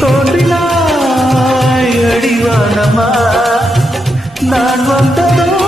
தோன்றினாய் அடிவானமா நான் வந்ததோ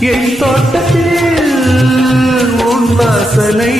என் தோட்டத்தில் உன் வாசனை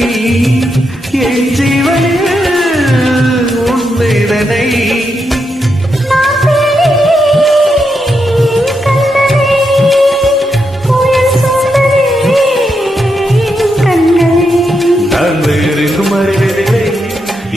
என் ஜீவனில் உன் வேதனை.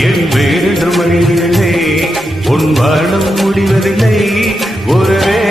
என் வேறென்றும் அறிவதில்லை உன் வாழம் முடிவதில்லை ஒருவே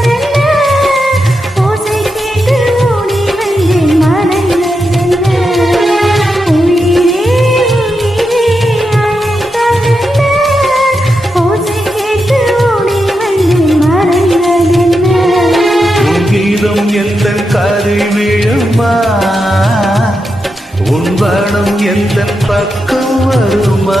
உன்பானம் எந்த பக்கம் வருமா?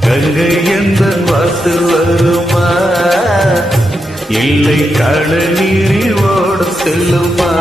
கங்கை எந்த வாசு வருமா? இல்லை கடல் நீரில் ஓட செல்லுமா?